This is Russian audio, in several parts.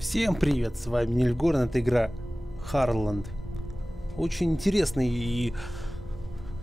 Всем привет, с вами Нильгорн, это игра Харланд. Очень интересный и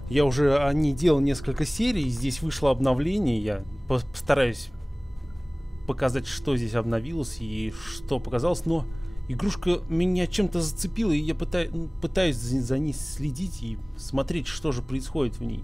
я уже о ней делал несколько серий, здесь вышло обновление, я постараюсь показать, что здесь обновилось и что показалось, но игрушка меня чем-то зацепила, и я пытаюсь, пытаюсь за ней следить и смотреть, что же происходит в ней.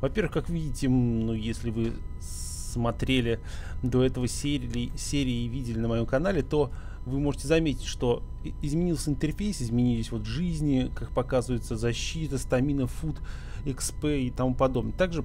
Во-первых, как видите, ну, если вы смотрели до этого серии, серии и видели на моем канале, то вы можете заметить, что изменился интерфейс, изменились вот жизни, как показывается, защита, стамина, фуд, XP и тому подобное. Также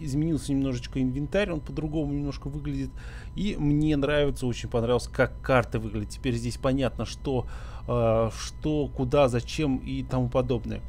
изменился немножечко инвентарь, он по-другому немножко выглядит. И мне нравится, очень понравилось, как карта выглядит. Теперь здесь понятно, что, э, что куда, зачем и тому подобное.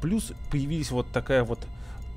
Плюс появились вот такая вот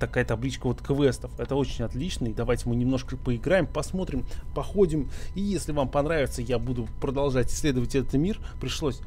такая табличка вот квестов. Это очень отлично. И давайте мы немножко поиграем, посмотрим, походим. И если вам понравится, я буду продолжать исследовать этот мир. Пришлось...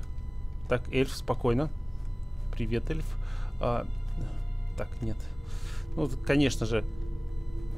Так, эльф, спокойно. Привет, эльф. А, так, нет. Ну, конечно же.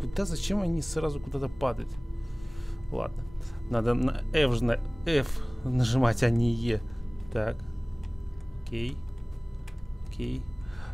Куда, зачем они сразу куда-то падают? Ладно. Надо на F, на F нажимать, а не E. Так. Окей. Окей.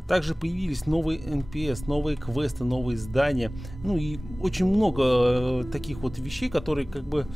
Также появились новые NPS, новые квесты, новые здания. Ну и очень много э, таких вот вещей, которые как бы,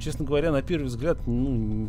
честно говоря, на первый взгляд, ну...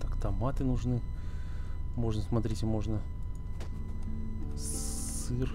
Так, томаты нужны. Можно, смотрите, можно... Сыр.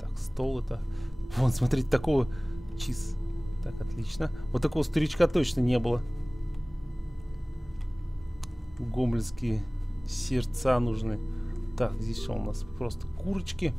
Так, стол это... Вон, смотрите, такого... Чиз. Так, отлично. Вот такого старичка точно не было. Гомельские сердца нужны. Так, здесь что у нас? Просто курочки.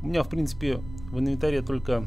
У меня, в принципе, в инвентаре только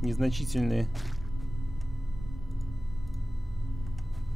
незначительные...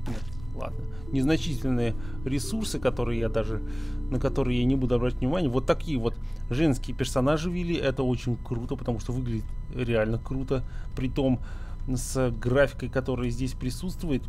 Нет, ладно. Незначительные ресурсы, которые я даже... На которые я не буду обращать внимание. Вот такие вот женские персонажи ввели. Это очень круто, потому что выглядит реально круто. при том с графикой, которая здесь присутствует.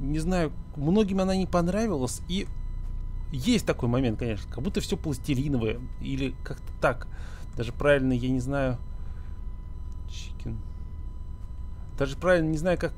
Не знаю, многим она не понравилась. И есть такой момент, конечно, как будто все пластилиновое. Или как-то так. Даже правильно, я не знаю... Чикен. Даже правильно, не знаю, как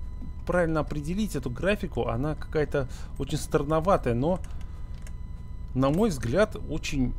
правильно определить эту графику. Она какая-то очень странноватая, но... На мой взгляд, очень...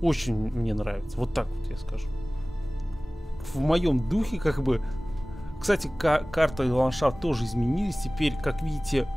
Очень мне нравится. Вот так вот я скажу. В моем духе, как бы... Кстати, карта и ландшафт тоже изменились. Теперь, как видите,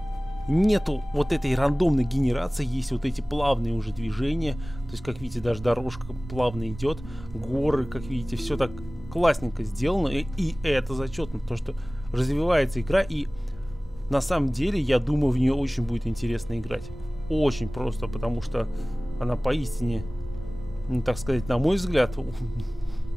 нету вот этой рандомной генерации, есть вот эти плавные уже движения, то есть, как видите, даже дорожка плавно идет, горы, как видите, все так классненько сделано, и, и это зачетно, то что развивается игра, и на самом деле, я думаю, в нее очень будет интересно играть. Очень просто, потому что она поистине, ну, так сказать, на мой взгляд,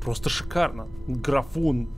просто шикарно. Графон,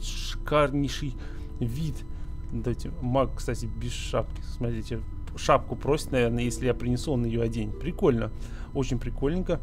шикарнейший вид – Давайте, маг, кстати, без шапки. Смотрите, шапку просит, наверное, если я принесу, он ее оденет. Прикольно. Очень прикольненько.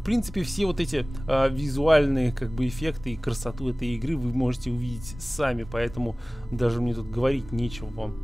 В принципе, все вот эти а, визуальные как бы эффекты и красоту этой игры вы можете увидеть сами, поэтому даже мне тут говорить нечего вам.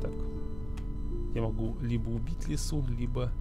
Так, я могу либо убить лесу, либо...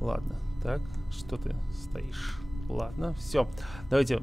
Ладно, так, что ты стоишь? Ладно, все. Давайте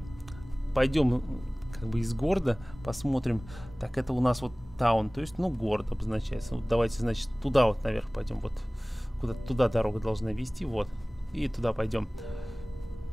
пойдем как бы из города посмотрим. Так, это у нас вот таун, то есть, ну, город обозначается. Вот давайте, значит, туда вот наверх пойдем. Вот куда туда дорога должна вести, вот. И туда пойдем.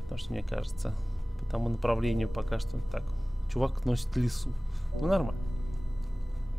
Потому что, мне кажется, по тому направлению пока что так. Чувак носит лесу. Ну, нормально.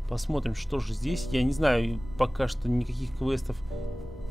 Посмотрим, что же здесь. Я не знаю, пока что никаких квестов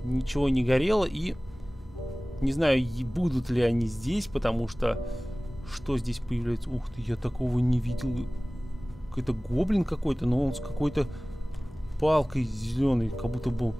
ничего не горело. И не знаю, будут ли они здесь, потому что что здесь появляется? Ух ты, я такого не видел. Это гоблин какой-то, но он с какой-то палкой зеленой, как будто бы...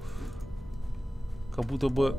Как будто бы...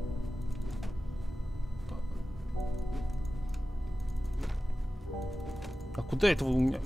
А куда это вы у меня...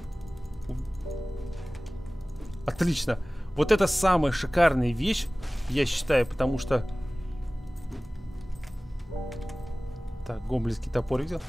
Отлично. Вот это самая шикарная вещь, я считаю, потому что... Так, гоблинский топор видел?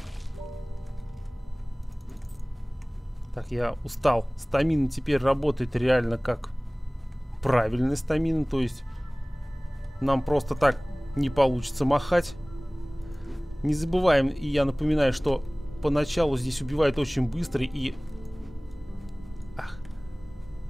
Так, я устал. Стамина теперь работает реально как правильный стамина. То есть нам просто так не получится махать. Не забываем, и я напоминаю, что поначалу здесь убивают очень быстро и... Ах.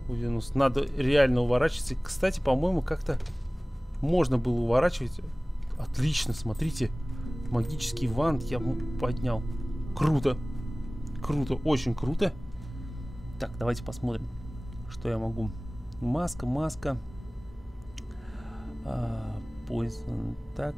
Вывернулся. Надо реально уворачиваться. Кстати, по-моему, как-то можно было уворачивать. Отлично, смотрите. Магический вант я поднял. Круто. Круто, очень круто. Так, давайте посмотрим, что я могу. Маска, маска. А, Poison, так,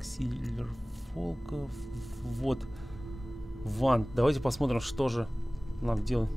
Фолков. Вот. Ван. Давайте посмотрим, что же нам делать.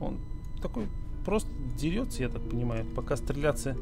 Он такой просто дерется, я так понимаю. Пока стреляться,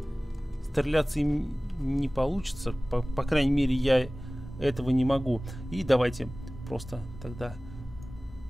стреляться им не получится. По, по крайней мере, я этого не могу. И давайте просто тогда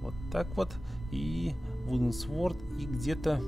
вот так вот. И Sword. И где-то...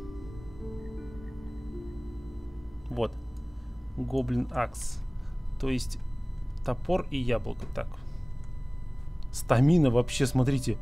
Вот. Гоблин Акс. То есть топор и яблоко. Так. Стамина вообще, смотрите,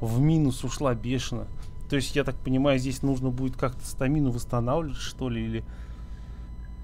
в минус ушла бешено. То есть, я так понимаю, здесь нужно будет как-то стамину восстанавливать, что ли, или...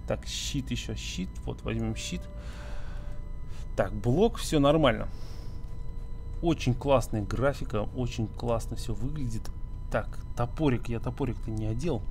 Так, щит еще, щит. Вот, возьмем щит. Так, блок, все нормально. Очень классная графика, очень классно все выглядит. Так, топорик, я топорик-то не одел.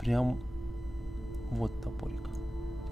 Прям вот топорик.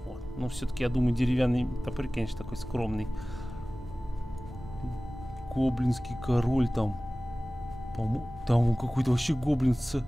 Вот. Но все-таки, я думаю, деревянный топорик, конечно, такой скромный. Гоблинский король там. Там какой-то вообще гоблин с...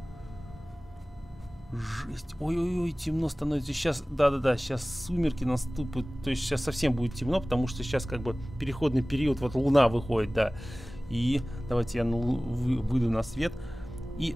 Жесть. Ой-ой-ой, темно становится. Сейчас, да-да-да, сейчас сумерки наступят. То есть сейчас совсем будет темно, потому что сейчас как бы переходный период, вот луна выходит, да. И давайте я выйду на свет. И,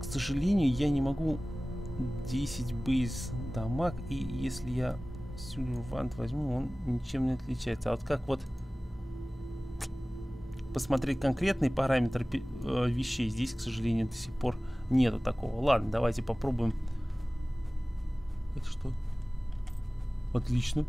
к сожалению, я не могу 10 бейс дамаг. И если я Сюльвант возьму, он ничем не отличается. А вот как вот посмотреть конкретные параметры э, вещей, здесь, к сожалению, до сих пор нету такого. Ладно, давайте попробуем. Это что? Отлично.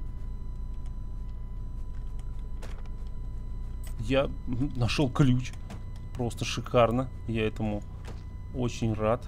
Я нашел ключ. Просто шикарно. Я этому очень рад.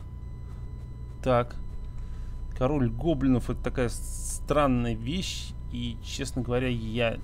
Так. Король гоблинов это такая странная вещь. И, честно говоря, я,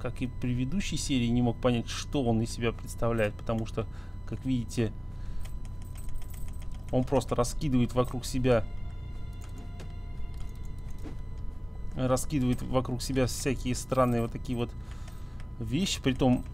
как и в предыдущей серии, не мог понять, что он из себя представляет. Потому что, как видите, он просто раскидывает вокруг себя... Раскидывает вокруг себя всякие странные вот такие вот вещи. Притом,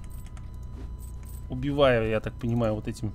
убивая, я так понимаю, вот этим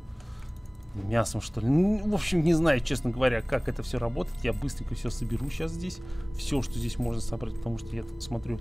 мясом, что ли. Ну, в общем, не знаю, честно говоря, как это все работает. Я быстренько все соберу сейчас здесь. Все, что здесь можно собрать, потому что я тут смотрю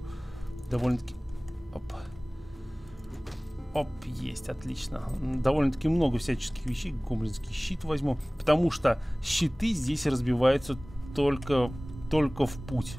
довольно-таки... Опа. Оп, есть, отлично. Довольно-таки много всяческих вещей. Гоблинский щит возьму. Потому что щиты здесь разбиваются только, только в путь.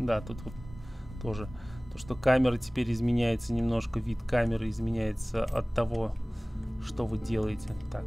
Да, тут вот тоже то, что камера теперь изменяется немножко. Вид камеры изменяется от того, что вы делаете. Так.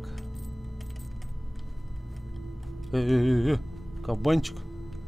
Э -э -э -э. Кабанчик.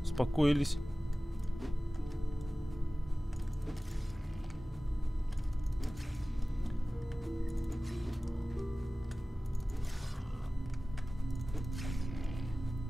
Успокоились.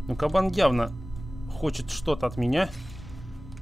Ну, кабан явно хочет что-то от меня.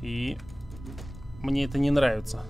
И мне это не нравится.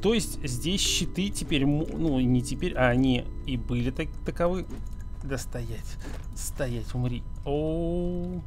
То есть здесь щиты теперь, ну не теперь, а они и были так, таковы. Да стоять, стоять, умри. О, о,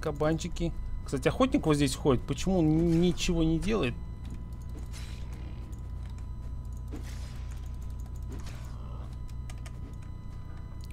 кабанчики. Кстати, охотник вот здесь ходит. Почему он ничего не делает?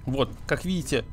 Вот, как видите,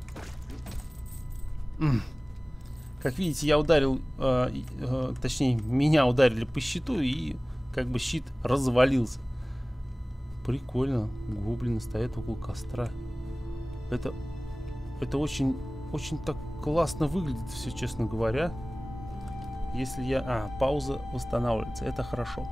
как видите, я ударил, э, э, точнее, меня ударили по щиту, и как бы щит развалился. Прикольно. Гоблины стоят около костра. Это, это очень, очень так классно выглядит все, честно говоря. Если я... А, пауза восстанавливается. Это хорошо.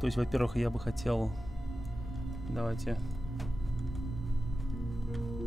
То есть, во-первых, я бы хотел... Давайте...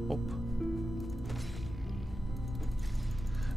Оп.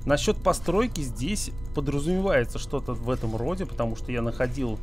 Насчет постройки здесь подразумевается что-то в этом роде, потому что я находил,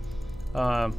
а,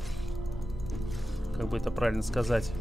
как бы это правильно сказать,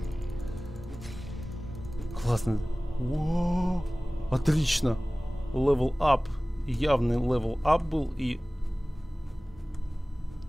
классно. О, отлично, level up, явный level up был и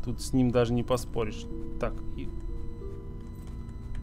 Тут с ним даже не поспоришь. Так, и...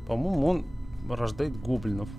По-моему, он рождает гоблинов.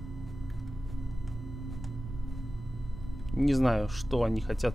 Не знаю, что они хотят.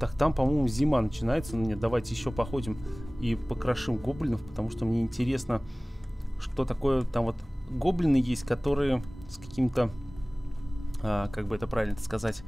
Так, там, по-моему, зима начинается. Ну, нет, давайте еще походим и покрошим гоблинов, потому что мне интересно, что такое там вот гоблины есть, которые с каким-то, а, как бы это правильно сказать,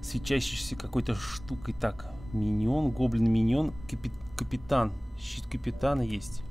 свечащейся какой-то штукой. Так, миньон, гоблин миньон, капи капитан. Щит капитана есть.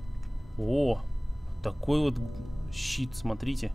О, такой вот щит, смотрите.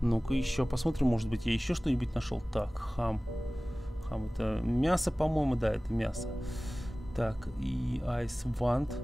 Ну-ка еще посмотрим, может быть я еще что-нибудь нашел. Так, хам. Хам это мясо, по-моему, да, это мясо. Так, и Айс Вант.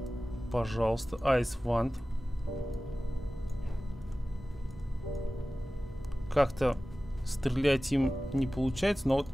Пожалуйста, Айс Вант. Как-то стрелять им не получается, но вот...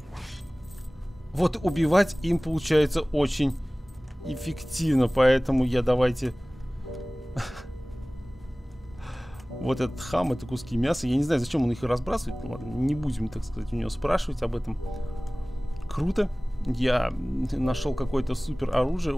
Вот убивать им получается очень эффективно, поэтому я давайте вот этот хам, это куски мяса. Я не знаю, зачем он их разбрасывает. Ну, ладно, не будем, так сказать, у него спрашивать об этом. Круто. Я нашел какое-то супер оружие.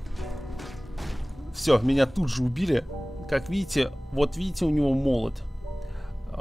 Все, меня тут же убили. Как видите, вот видите, у него молот.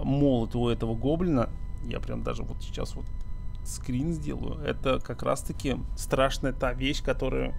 Молот у этого гоблина. Я прям даже вот сейчас вот скрин сделаю. Это как раз таки страшная та вещь, которая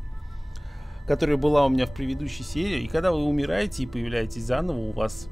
которая была у меня в предыдущей серии. И когда вы умираете и появляетесь заново, у вас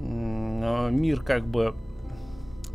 а, мир как бы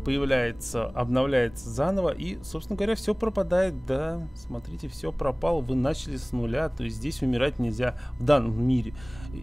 появляется, обновляется заново, и, собственно говоря, все пропадает, да, смотрите, все пропало, вы начали с нуля, то есть здесь умирать нельзя в данном мире.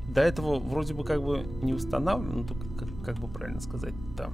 До этого вроде бы как бы не устанавливано, ну, только как, как бы правильно сказать, там,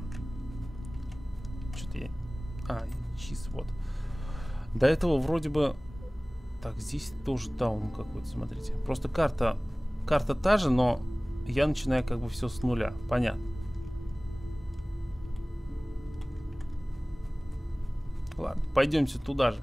что-то я, а, чист, вот. До этого вроде бы так, здесь тоже даун какой-то, смотрите. Просто карта, карта та же, но я начинаю как бы все с нуля. Понятно. Ладно, пойдемте туда же.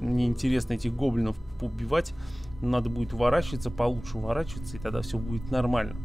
Мне интересно этих гоблинов поубивать. Надо будет уворачиваться, получше уворачиваться, и тогда все будет нормально.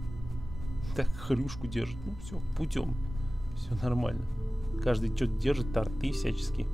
Так, хрюшку держит. Ну, все, путем. Все нормально. Каждый что-то держит, торты всяческие.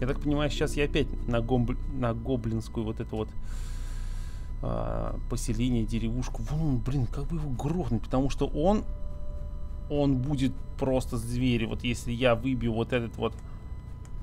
Я так понимаю, сейчас я опять на, гомбл... на гоблинскую вот эту вот а, поселение, деревушку. Вон, блин, как бы его грохнуть, потому что он, он будет просто зверь. Вот если я выбью вот этот вот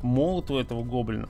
молот у этого гоблина,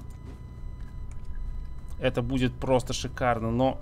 это будет просто шикарно, но...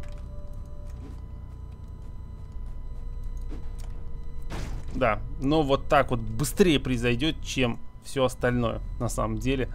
Да, но вот так вот быстрее произойдет, чем все остальное на самом деле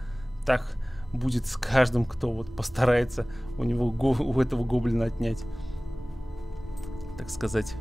так будет с каждым, кто вот постарается у него у этого гоблина отнять, так сказать,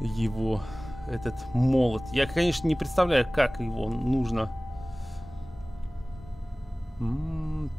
его этот молот. Я, конечно, не представляю, как его нужно.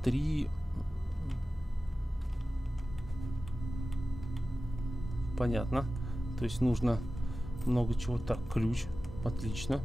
Три. Понятно. То есть нужно много чего. Так, ключ. Отлично.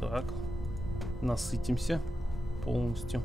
Так, насытимся полностью.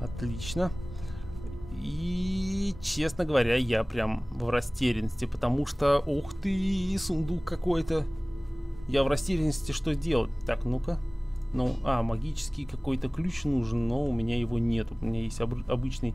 Отлично. И, честно говоря, я прям в растерянности, потому что, ух ты, сундук какой-то. Я в растерянности, что делать? Так, ну-ка. Ну, а, магический какой-то ключ нужен, но у меня его нет. У меня есть об обычный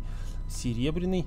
серебряный.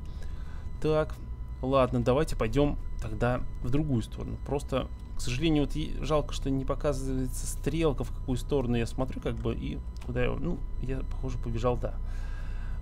Так, ладно, давайте пойдем тогда в другую сторону. Просто к сожалению, вот жалко, что не показывается стрелка, в какую сторону я смотрю, как бы, и куда я... Ну, я, похоже, побежал, да,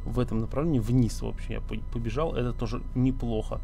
в этом направлении, вниз, в общем, я побежал. Это тоже неплохо.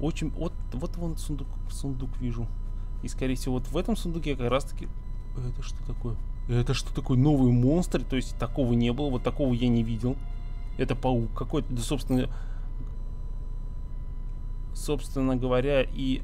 Очень... Вот, вот вон сундук, сундук вижу. И, скорее всего, вот в этом сундуке как раз-таки... Это что такое? Это что такое? Новый монстр? То есть такого не было, вот такого я не видел. Это паук какой-то, да, собственно... Собственно говоря, и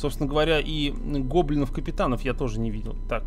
Собственно говоря, и гоблинов-капитанов я тоже не видел. Так,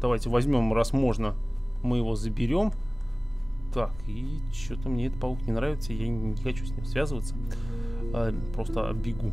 давайте возьмем, раз можно, мы его заберем. Так, и что-то мне этот паук не нравится, я не хочу с ним связываться. А, просто бегу.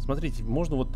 Смотрите, можно вот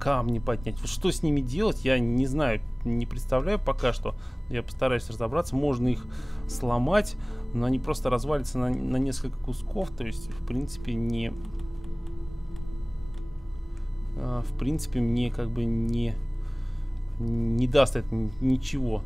камни поднять. Вот что с ними делать, я не знаю. не представляю пока что. Я постараюсь разобраться. Можно их сломать, но они просто развалятся на, на несколько кусков. То есть, в принципе, не... А, в принципе, мне как бы не... Не даст это ничего.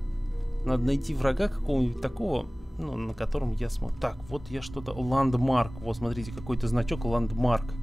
Надо найти врага какого-нибудь такого, ну, на котором я смотрю. Так, вот я что-то... Ландмарк. Вот, смотрите, какой-то значок Ландмарк.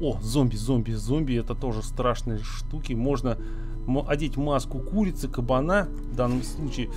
О, зомби, зомби, зомби. Это тоже страшные штуки. Можно одеть маску курицы, кабана. В данном случае...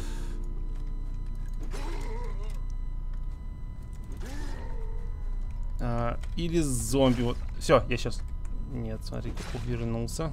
А, или зомби. Вот. Все, я сейчас... Нет, смотри, как увернулся.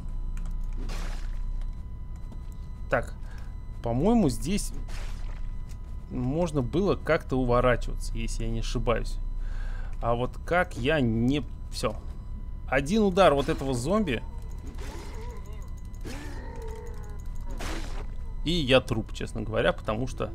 Так, по-моему, здесь можно было как-то уворачиваться, если я не ошибаюсь. А вот как я не... Все. Один удар вот этого зомби. И я труп, честно говоря, потому что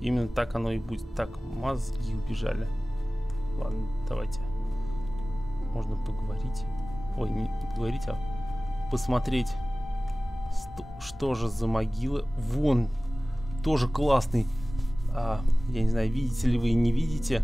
именно так оно и будет. Так, мозги убежали. Ладно, давайте. Можно поговорить. Ой, не, поговорить, а посмотреть что же за могила? Вон, тоже классный. А, я не знаю, видите ли вы не видите.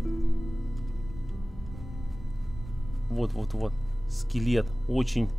Вот-вот-вот. Скелет. Очень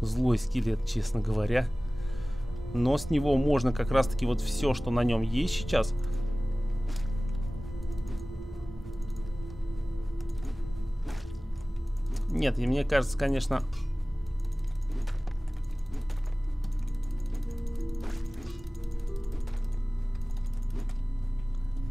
злой скелет, честно говоря. Но с него можно как раз-таки вот все, что на нем есть сейчас. Нет, и мне кажется, конечно,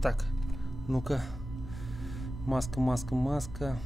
Так, ну-ка. Маска, маска, маска.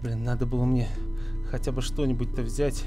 Блин, надо было мне хотя бы что-нибудь-то взять.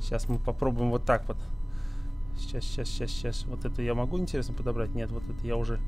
Сейчас мы попробуем вот так вот. Сейчас, сейчас, сейчас, сейчас. Вот это я могу, интересно, подобрать? Нет, вот это я уже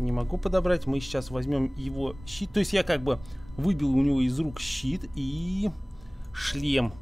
не могу подобрать. Мы сейчас возьмем его щит. То есть я как бы выбил у него из рук щит и шлем.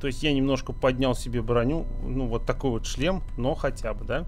То есть я немножко поднял себе броню. Ну, вот такой вот шлем, но хотя бы, да.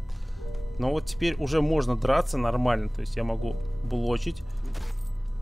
Но вот теперь уже можно драться нормально. То есть я могу блочить.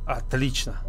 Отлично.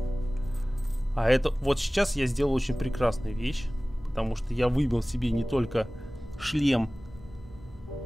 А это вот сейчас я сделал очень прекрасную вещь. Потому что я выбил себе не только шлем,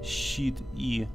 щит и...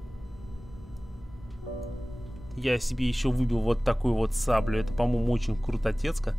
Я себе еще выбил вот такую вот саблю. Это, по-моему, очень крутотецко.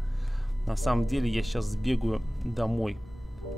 На самом деле я сейчас сбегаю домой.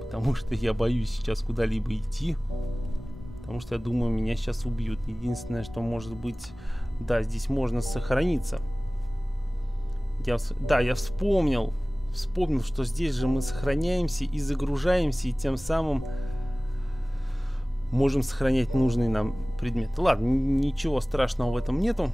Потому что я боюсь сейчас куда-либо идти. Потому что я думаю, меня сейчас убьют. Единственное, что может быть... Да, здесь можно сохраниться. Я, да, я вспомнил. Вспомнил, что здесь же мы сохраняемся и загружаемся. И тем самым можем сохранять нужный нам предмет. Ладно, ничего страшного в этом нету.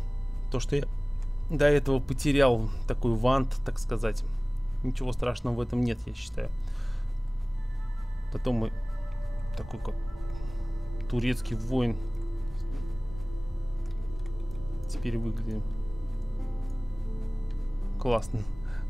То, что я до этого потерял такой вант, так сказать. Ничего страшного в этом нет, я считаю. Потом мы такой как турецкий воин теперь выглядим. Классно.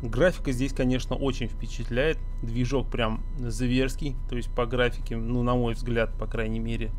Графика здесь, конечно, очень впечатляет. Движок прям зверский. То есть по графике, ну, на мой взгляд, по крайней мере.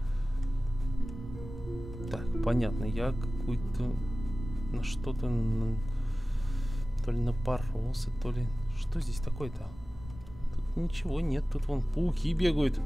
Так, понятно. Я какой-то на что-то... То ли напоролся, то ли... Что здесь такое-то? Ничего нет, тут вон пауки бегают.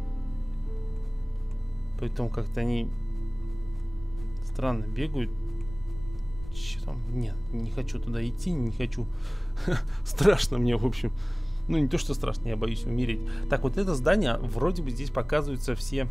Поэтому как-то они странно бегают. Че там? Нет, не хочу туда идти, не хочу. страшно мне, в общем. Ну, не то, что страшно, я боюсь умереть. Так, вот это здание, вроде бы здесь показываются все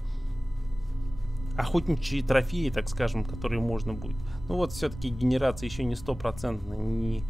охотничьи трофеи, так скажем, которые можно будет. Ну вот, все-таки генерация еще не стопроцентная, не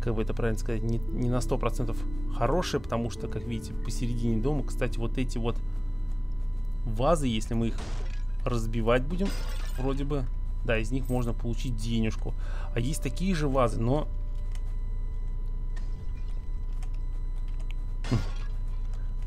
как бы это правильно сказать, не, не на 100% хорошие, потому что, как видите, посередине дома, кстати, вот эти вот вазы, если мы их разбивать будем, вроде бы, да, из них можно получить денежку. А есть такие же вазы, но...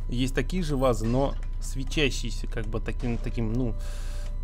Есть такие же вазы, но свечащиеся, как бы таким, таким, ну,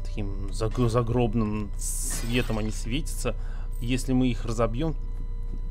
таким загробным светом они светятся. Если мы их разобьем,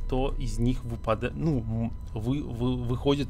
то из них выпадает, ну, вы, вы, выходят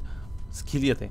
скелеты.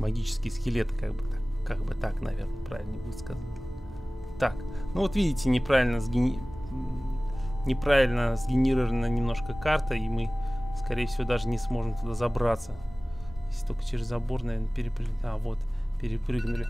Магические скелеты, как бы так, как бы так, наверное, правильно сказать. Так, ну вот видите, неправильно, сгени... неправильно сгенерирована немножко карта, и мы, скорее всего, даже не сможем туда забраться. Если только через забор, наверное, перепрыгнули. А, вот, перепрыгнули.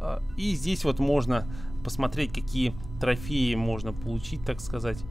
А, и здесь вот можно посмотреть, какие трофеи можно получить, так сказать.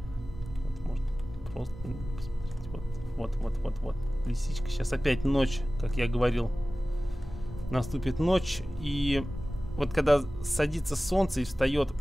Вот, можно просто посмотреть. Вот, вот, вот, вот, вот. Лисичка. Сейчас опять ночь, как я говорил. Наступит ночь. И вот когда садится солнце и встает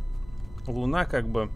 луна, как бы...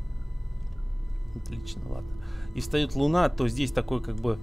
Отлично, ладно. И встает луна, то здесь такой, как бы,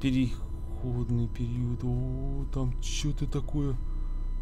переходный период. О, там что-то такое...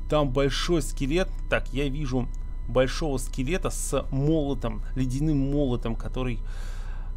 Там большой скелет. Так, я вижу большого скелета с молотом, ледяным молотом, который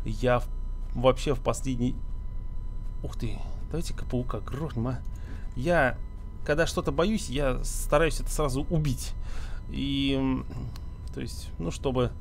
я вообще в последний... Ух ты, давайте-ка паука грохнем, а. Я, когда что-то боюсь, я стараюсь это сразу убить. И, то есть, ну, чтобы...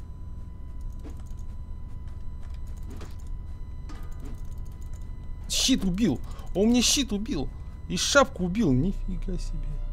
Щит убил! Он мне щит убил! И шапку убил! Нифига себе!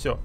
Все.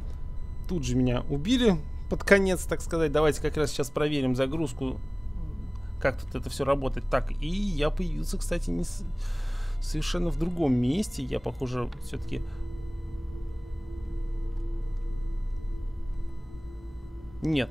Тут же меня убили под конец, так сказать. Давайте как раз сейчас проверим загрузку, как тут это все работает. Так, и я появился, кстати, не с... совершенно в другом месте. Я, похоже, все-таки... Нет.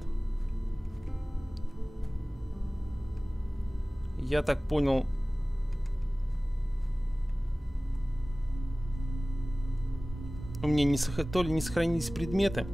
Я так понял, У меня не то ли не сохранились предметы,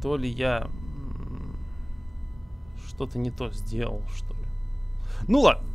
то ли я что-то не то сделал, что ли. Ну ладно,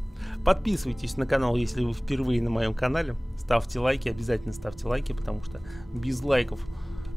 подписывайтесь на канал, если вы впервые на моем канале. Ставьте лайки, обязательно ставьте лайки, потому что без лайков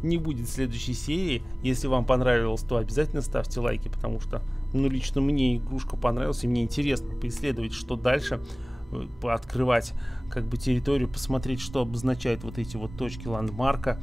не будет следующей серии. Если вам понравилось, то обязательно ставьте лайки, потому что, ну, лично мне игрушка понравилась, и мне интересно поисследовать, что дальше. Э, открывать как бы территорию, посмотреть, что обозначают вот эти вот точки ландмарка.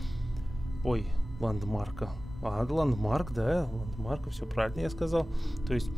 Ой, ландмарка. А, ландмарк, да, ландмарка, все правильно я сказал. То есть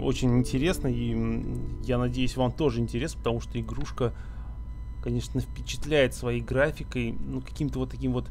очень интересно, и я надеюсь, вам тоже интересно, потому что игрушка, конечно, впечатляет своей графикой, ну, каким-то вот таким вот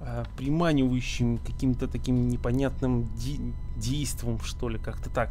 а, приманивающим, каким-то таким непонятным де действом, что ли, как-то так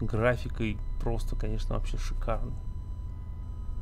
графикой просто, конечно, вообще шикарно.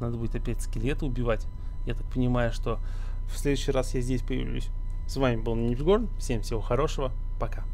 Надо будет опять скелета убивать. Я так понимаю, что в следующий раз я здесь появлюсь. С вами был Нипсгорн. Всем всего хорошего. Пока.